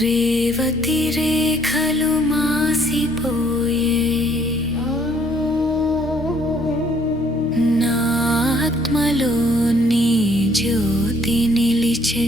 రేవతి రేఖలు మాసిపోయే నాత్మలో నీ జ్యోతి నిలిచే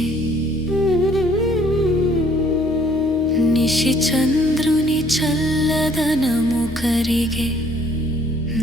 నిశిచంద్రుని చల్లదనము కరిగే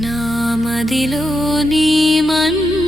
నామదిలో నీ మంట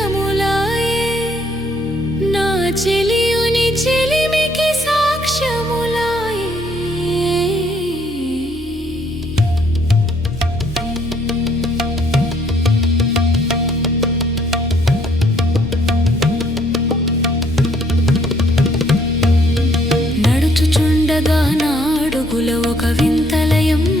నడుచుచుండగా నాడుగుల ఒక వింతలయం.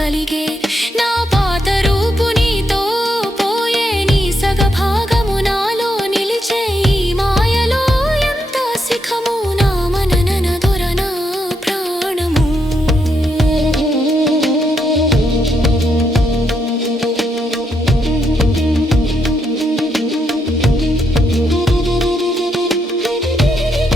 కలిగే నా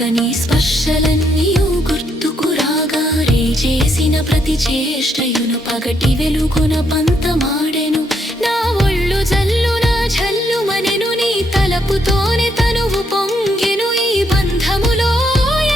తాకని స్పర్శలన్నీ గుర్తుకు రాగా రే చేసిన ప్రతి చేష్టయును పగటి వెలుగున పంతమాడెను. నా ఒళ్ళు జల్లు నా జల్లు మనెను నీ తలపుతోనే తనువు పొంగెను. ఈ బంధములో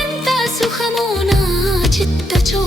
ఎంత సుఖమో నా చిత్తచో